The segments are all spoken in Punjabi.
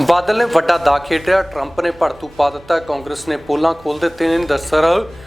ਬਾਦਲ ਨੇ ਵੱਡਾ ਦਾ ਖੇਡਿਆ। ਟਰੰਪ ਨੇ ਭੜਤੂ ਪਾ ਦਿੱਤਾ। ਕਾਂਗਰਸ ਨੇ ਪੋਲਾਂ ਖੋਲ ਦਿੱਤੇ ਨੇ। ਦਸਰ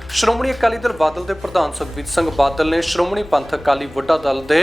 ਸ਼੍ਰੋਮਣੀ ਅਕਾਲੀ ਦਲ ਬਾਦਲ ਦੇ ਪ੍ਰਧਾਨ ਸੁਖਬੀਰ ਸਿੰਘ ਬਾਦਲ ਨੇ ਸ਼੍ਰੋਮਣੀ ਪੰਥ ਅਕਾਲੀ ਵੱਡਾ ਦਲ ਦੇ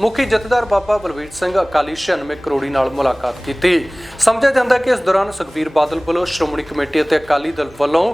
ਮੁਖੀ ਜਥੇਦਾਰ ਬਾਬਾ ਬਲਵੀਰ ਸਿੰਘ ਅਕਾਲੀ 96 ਕਰੋੜੀ ਨਾਲ ਮੁਲਾਕਾਤ ਕੀਤੀ। ਸਮਝਿਆ ਜਾਂਦਾ ਕਿ ਇਸ ਦੌਰਾਨ ਸੁਖਬੀਰ ਬਾਦਲ ਵੱਲੋਂ ਸ਼੍ਰੋਮਣੀ ਕਮੇਟੀ ਅਤੇ ਅਕਾਲੀ ਦਲ ਵੱਲੋਂ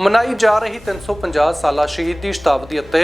ਮਨਾਈ ਜਾ ਰਹੀ 350 ਸਾਲਾ ਸ਼ਹੀਦੀ ਸ਼ਤਾਬਦੀ ਅਤੇ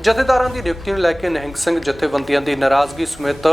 ਜਥੇਦਾਰਾਂ ਦੀ ਨਿਯੁਕਤੀ ਨੂੰ ਲੈ ਕੇ ਨਿਹੰਗ ਸਿੰਘ ਜਥੇਬੰਦੀਆਂ ਦੀ ਨਾਰਾਜ਼ਗੀ ਸਮੇਤ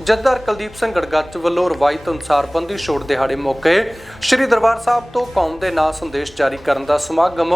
ਜਥੇਦਾਰ ਕੁਲਦੀਪ ਸਿੰਘ ਗੜਗੱਜ ਵੱਲੋਂ ਰਵਾਇਤ ਅਨੁਸਾਰ ਬੰਦੀ ਛੋੜ ਦਿਹਾੜੇ ਮੌਕੇ ਸ੍ਰੀ ਦਰਬਾਰ ਸਾਹਿਬ ਤੋਂ ਕੌਮ ਦੇ ਨਾਂ ਸੰਦੇਸ਼ ਜਾਰੀ ਕਰਨ ਦਾ ਸਮਾਗਮ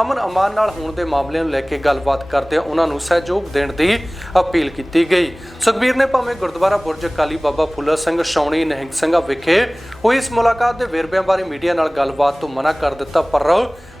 ਅਮਨ ਅਮਾਨ ਨਾਲ ਹੋਣ ਦੇ ਮਾਮਲੇ ਨੂੰ ਲੈ ਕੇ ਗੱਲਬਾਤ ਕਰਦਿਆਂ ਉਹਨਾਂ ਨੂੰ ਸਹਿਯੋਗ ਦੇਣ ਦੀ ਅਪੀਲ ਕੀਤੀ ਗਈ। ਸੁਖਬੀਰ ਨੇ ਭਾਵੇਂ ਗੁਰਦੁਆਰਾ ਬੁਰਜ, ਅਕਾਲੀ ਬਾਬਾ ਫੁੱਲਾ ਸਿੰਘ, ਸ਼ੌਣੀ, ਨਹਿੰਗ ਸਿੰਘਾਂ ਵਿਖੇ ਹੋਈ ਇਸ ਮੁਲਾਕਾਤ ਦੇ ਵੇਰਵਿਆਂ ਬਾਰੇ ਮੀਡੀਆ ਨਾਲ ਗੱਲਬਾਤ ਤੋਂ ਮਨਾ ਕਰ ਦਿੱਤਾ, ਪਰ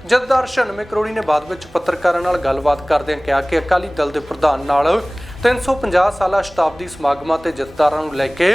ਜਥੇਦਾਰ 96 ਕਰੋੜੀ ਨੇ ਬਾਅਦ ਵਿੱਚ ਪੱਤਰਕਾਰਾਂ ਨਾਲ ਗੱਲਬਾਤ ਕਰਦਿਆਂ ਕਿਹਾ ਕਿ ਅਕਾਲੀ ਦਲ ਦੇ ਪ੍ਰਧਾਨ ਨਾਲ 350 ਸਾਲਾ ਸ਼ਤਾਬਦੀ ਸਮਾਗਮਾਂ ਤੇ ਜਥੇਦਾਰਾਂ ਨੂੰ ਲੈ ਕੇ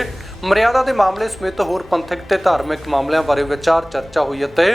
ਮਰਿਆਦਾ ਦੇ ਮਾਮਲੇ ਸਮੇਤ ਹੋਰ ਪੰਥਕ ਤੇ ਧਾਰਮਿਕ ਮਾਮਲਿਆਂ ਬਾਰੇ ਵਿਚਾਰ ਚਰਚਾ ਹੋਈ ਅਤੇ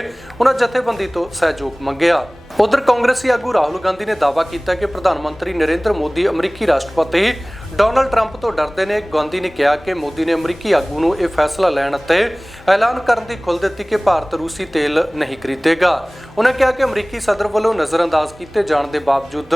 ਉਹਨਾਂ ਜਥੇਬੰਦੀ ਤੋਂ ਸਹਿਯੋਗ ਮੰਗਿਆ। ਉਧਰ ਕਾਂਗਰਸੀ ਆਗੂ ਰਾਹੁਲ ਗਾਂਧੀ ਨੇ ਦਾਅਵਾ ਕੀਤਾ ਕਿ ਪ੍ਰਧਾਨ ਮੰਤਰੀ ਨਰਿੰਦਰ ਮੋਦੀ ਅਮਰੀਕੀ ਰਾਸ਼ਟਰਪਤੀ ਡੋਨਲਡ ਟਰੰਪ ਤੋਂ ਡਰਦੇ ਨੇ। ਗਾਂਧੀ ਨੇ ਕਿਹਾ ਕਿ ਮੋਦੀ ਨੇ ਅਮਰੀਕੀ ਆਗੂ ਨੂੰ ਇਹ ਫੈਸਲਾ ਲੈਣ ਅਤੇ ਐਲਾਨ ਕਰਨ ਦੀ ਖੁੱਲ੍ਹ ਦਿੱਤੀ ਕਿ ਭਾਰਤ ਰੂਸੀ ਤੇਲ ਨਹੀਂ ਖਰੀਦੇਗਾ। ਉਹਨਾਂ ਕਿਹਾ ਕਿ ਅਮਰੀਕੀ ਸਦਰ ਵੱਲੋਂ ਨਜ਼ਰਅੰਦਾਜ਼ ਕੀਤੇ ਜਾਣ ਦੇ ਬਾਵਜੂਦ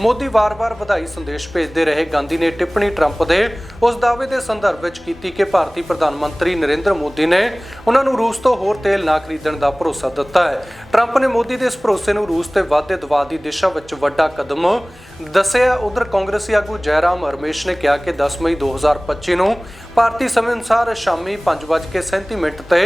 ਮੋਦੀ ਵਾਰ-ਵਾਰ ਵਧਾਈ ਸੰਦੇਸ਼ ਭੇਜਦੇ ਰਹੇ। ਗਾਂਧੀ ਨੇ ਟਿੱਪਣੀ ਟਰੰਪ ਦੇ ਉਸ ਦਾਅਵੇ ਦੇ ਸੰਦਰਭ ਵਿੱਚ ਕੀਤੀ ਕਿ ਭਾਰਤੀ ਪ੍ਰਧਾਨ ਮੰਤਰੀ ਨਰਿੰਦਰ ਮੋਦੀ ਨੇ ਉਹਨਾਂ ਨੂੰ ਰੂਸ ਤੋਂ ਹੋਰ ਤੇਲ ਨਾ ਖਰੀਦਣ ਦਾ ਭਰੋਸਾ ਦਿੱਤਾ ਹੈ। ਟਰੰਪ ਨੇ ਮੋਦੀ ਦੇ ਇਸ ਭਰੋਸੇ ਨੂੰ ਰੂਸ ਤੇ ਵਾਧੇ ਦਬਾਅ ਦੀ ਦਿਸ਼ਾ ਵਿੱਚ ਵੱਡਾ ਕਦਮ ਦੱਸਿਆ। ਉਧਰ ਕਾਂਗਰਸੀ ਆਗੂ ਜੈਰਾਮ ਰਮੇਸ਼ ਨੇ ਕਿਹਾ ਕਿ 10 ਮਈ 2025 ਨੂੰ ਭਾਰਤੀ ਸਮੇਂ ਅਨੁਸਾਰ ਸ਼ਾਮੀ 5:37 ਮਿੰਟ ਤੇ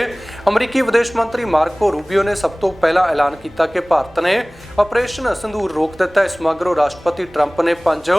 ਅਮਰੀਕੀ ਵਿਦੇਸ਼ ਮੰਤਰੀ ਮਾਰਕੋ ਰੂਬੀਓ ਨੇ ਸਭ ਤੋਂ ਪਹਿਲਾਂ ਐਲਾਨ ਕੀਤਾ ਕਿ ਭਾਰਤ ਨੇ ਆਪਰੇਸ਼ਨ ਸੰਧੂਰ ਰੋਕ ਦਿੱਤਾ। ਇਸ ਮਗਰੋਂ ਰਾਸ਼ਟਰਪਤੀ ਟਰੰਪ ਨੇ ਪੰਜ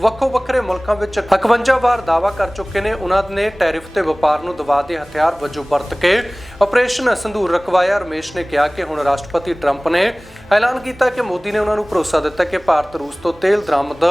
ਵੱਖੋ ਵੱਖਰੇ ਮੁਲਕਾਂ ਵਿੱਚ 51 ਵਾਰ ਦਾਅਵਾ ਕਰ ਚੁੱਕੇ ਨੇ। ਉਹਨਾਂ ਨੇ ਟੈਰਿਫ ਤੇ ਵਪਾਰ ਨੂੰ ਦਬਾਅ ਦੇ ਹਥਿਆਰ ਵਜੋਂ ਵਰਤ ਕੇ ਆਪਰੇਸ਼ਨ ਸੰਧੂਰ ਰਕਵਾਇਆ। ਰਮੇਸ਼ ਨੇ ਕਿਹਾ ਕਿ ਹੁਣ ਰਾਸ਼ਟਰਪਤੀ ਟਰੰਪ ਨੇ ਐਲਾਨ ਕੀਤਾ ਕਿ ਮੋਦੀ ਨੇ ਉਹਨਾਂ ਨੂੰ ਭਰੋਸਾ ਦਿੱਤਾ ਕਿ ਭਾਰਤ ਰੂਸ ਤੋਂ ਤੇਲ ਦਰਾਮਦ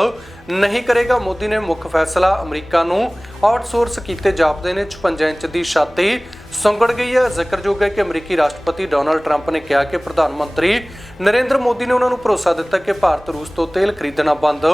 ਨਹੀਂ ਕਰੇਗਾ। ਮੋਦੀ ਨੇ ਮੁੱਖ ਫੈਸਲਾ ਅਮਰੀਕਾ ਨੂੰ ਆਊਟਸੋਰਸ ਕੀਤਾ ਜਾਪਦੇ ਨੇ 56 ਇੰਚ ਦੀ ਛਾਤੀ। ਸੁੰਗੜ ਗਈ ਹੈ। ਜ਼ਿਕਰਯੋਗ ਹੈ ਕਿ ਅਮਰੀਕੀ ਰਾਸ਼ਟਰਪਤੀ ਡੋਨਾਲਡ ਟਰੰਪ ਨੇ ਕਿਹਾ ਕਿ ਪ੍ਰਧਾਨ ਮੰਤਰੀ ਨਰਿੰਦਰ ਮੋਦੀ ਨੇ ਉਹਨਾਂ ਨੂੰ ਭਰੋਸਾ ਦਿੱਤਾ ਕਿ ਭਾਰਤ ਰੂਸ ਤੋਂ ਤੇਲ ਖਰੀਦਣਾ ਬੰਦ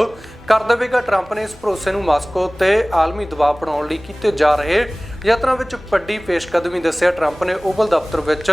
ਕਰ ਦੇਵੇਗਾ। ਟਰੰਪ ਨੇ ਇਸ ਭਰੋਸੇ ਨੂੰ ਮਾਸਕੋ ਤੇ ਆਲਮੀ ਦਬਾਅ ਬਣਾਉਣ ਲਈ ਕੀਤੇ ਜਾ ਰਹੇ ਯਤਨਾਂ ਵਿੱਚ ਵੱਡੀ ਪੇਸ਼ਕਦਮੀ ਦੱਸਿਆ। ਟਰੰਪ ਨੇ ਓਵਲ ਦਫ਼ਤਰ ਵਿੱਚ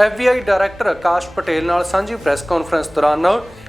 ਐਫਬੀਆਈ ਡਾਇਰੈਕਟਰ ਆਕਾਸ਼ ਪਟੇਲ ਨਾਲ ਸਾਂਝੀ ਪ੍ਰੈਸ ਕਾਨਫਰੰਸ ਦੌਰਾਨ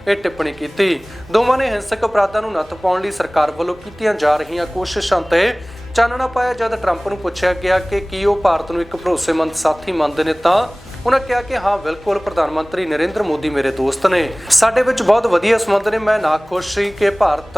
ਇਹ ਟਿੱਪਣੀ ਕੀਤੀ। ਦੋਵਾਂ ਨੇ ਹਿੰਸਕ ਅਪਰਾਧਾਂ ਨੂੰ ਨੱਥ ਪਾਉਣ ਲਈ ਸਰਕਾਰ ਵੱਲੋਂ ਕੀਤੀਆਂ ਜਾ ਰਹੀਆਂ ਕੋਸ਼ਿਸ਼ਾਂ ਤੇ ਚਾਨਣਾ ਪਾਇਆ ਜਦ ਟਰੰਪ ਨੂੰ ਪੁੱਛਿਆ ਗਿਆ ਕਿ ਕੀ ਉਹ ਭਾਰਤ ਨੂੰ ਇੱਕ ਭਰੋਸੇਮੰਦ ਸਾਥੀ ਮੰਨਦੇ ਨੇ ਤਾਂ ਉਹਨਾਂ ਕਿਹਾ ਕਿ ਹਾਂ, ਬਿਲਕੁਲ, ਪ੍ਰਧਾਨ ਮੰਤਰੀ ਨਰਿੰਦਰ ਮੋਦੀ ਮੇਰੇ ਦੋਸਤ ਨੇ। ਸਾਡੇ ਵਿੱਚ ਬਹੁਤ ਵਧੀਆ ਸੰਬੰਧ ਨੇ। ਮੈਂ ਨਾ ਖੁਸ਼ ਸੀ ਕਿ ਭਾਰਤ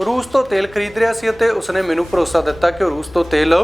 ਰੂਸ ਤੋਂ ਤੇਲ ਖਰੀਦ ਰਿਹਾ ਸੀ ਅਤੇ ਉਸਨੇ ਮੈਨੂੰ ਭਰੋਸਾ ਦਿੱਤਾ ਕਿ ਰੂਸ ਤੋਂ ਤੇਲ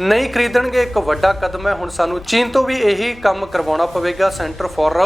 ਨਹੀਂ ਖਰੀਦਣਗੇ। ਇੱਕ ਵੱਡਾ ਕਦਮ ਹੈ। ਹੁਣ ਸਾਨੂੰ ਚੀਨ ਤੋਂ ਵੀ ਇਹੀ ਕੰਮ ਕਰਵਾਉਣਾ ਪਵੇਗਾ। Centre for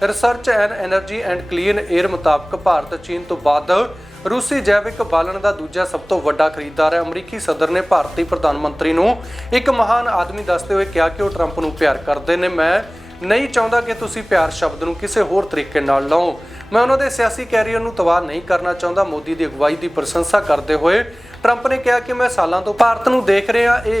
research and energy and clean air ਮੁਤਾਬਕ ਭਾਰਤ ਚੀਨ ਤੋਂ ਬਾਅਦ ਰੂਸੀ ਜੈਵਿਕ ਬਾਲਣ ਦਾ ਦੂਜਾ ਸਭ ਤੋਂ ਵੱਡਾ ਖਰੀਦਦਾਰ ਹੈ। ਅਮਰੀਕੀ ਸਦਰ ਨੇ ਭਾਰਤੀ ਪ੍ਰਧਾਨ ਮੰਤਰੀ ਨੂੰ ਇੱਕ ਮਹਾਨ ਆਦਮੀ ਦੱਸਦੇ ਹੋਏ ਕਿਹਾ ਕਿ ਉਹ ਟਰੰਪ ਨੂੰ ਪਿਆਰ ਕਰਦੇ ਨੇ। ਮੈਂ ਨਹੀਂ ਚਾਹੁੰਦਾ ਕਿ ਤੁਸੀਂ ਪਿਆਰ ਸ਼ਬਦ ਨੂੰ ਕਿਸੇ ਹੋਰ ਤਰੀਕੇ ਨਾਲ ਲਾਓ। ਮੈਂ ਉਹਨਾਂ ਦੇ ਸਿਆਸੀ ਕੈਰੀਅਰ ਨੂੰ ਤਬਾਹ ਨਹੀਂ ਕਰਨਾ ਚਾਹੁੰਦਾ। ਮੋਦੀ ਦੀ ਅਗਵਾਈ ਦੀ ਪ੍ਰਸ਼ੰਸਾ ਕਰਦੇ ਹੋਏ ਟਰੰਪ ਨੇ ਕਿਹਾ ਕਿ ਮੈਂ ਸਾਲਾਂ ਤੋਂ ਭਾਰਤ ਨੂੰ ਦੇਖ ਰਿਹਾ। ਇਹ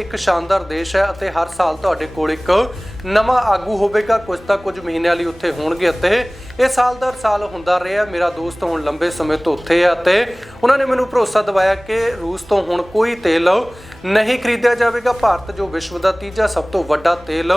ਇੱਕ ਸ਼ਾਨਦਾਰ ਦੇਸ਼ ਹੈ ਅਤੇ ਹਰ ਸਾਲ ਤੁਹਾਡੇ ਕੋਲ ਇੱਕ ਨਵਾਂ ਆਗੂ ਹੋਵੇਗਾ। ਕੁਝ ਤਾਂ ਕੁਝ ਮਹੀਨਿਆਂ ਲਈ ਉੱਥੇ ਹੋਣਗੇ ਅਤੇ ਇਹ ਸਾਲ ਦਰ ਸਾਲ ਹੁੰਦਾ ਰਿਹਾ। ਮੇਰਾ ਦੋਸਤ ਹੁਣ ਲੰਬੇ ਸਮੇਂ ਤੋਂ ਉੱਥੇ ਹੈ ਅਤੇ ਉਹਨਾਂ ਨੇ ਮੈਨੂੰ ਭਰੋਸਾ ਦਿਵਾਇਆ ਕਿ ਰੂਸ ਤੋਂ ਹੁਣ ਕੋਈ ਤੇਲ ਨਹੀਂ ਖਰੀਦਿਆ ਜਾਵੇਗਾ। ਭਾਰਤ ਜੋ ਵਿਸ਼ਵ ਦਾ ਤੀਜਾ ਸਭ ਤੋਂ ਵੱਡਾ ਤੇਲ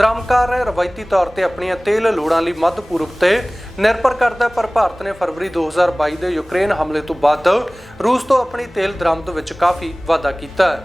ਦਰਾਮਕਾਰ ਹੈ। ਰਵਾਇਤੀ ਤੌਰ ਤੇ ਆਪਣੀਆਂ ਤੇਲ ਲੋੜਾਂ ਲਈ ਮੱਧ ਪੂਰਬ ਤੇ ਨਿਰਭਰ ਕਰਦਾ ਪਰ ਭਾਰਤ ਨੇ ਫਰਵਰੀ 2022 ਦੇ ਯੂਕਰੇਨ ਹਮਲੇ ਤੋਂ ਬਾਅਦ ਰੂਸ ਤੋਂ ਆਪਣੀ ਤੇਲ ਦਰਾਮਦ ਵਿੱਚ ਕਾਫੀ ਵਾਧਾ ਕੀਤਾ ਹੈ।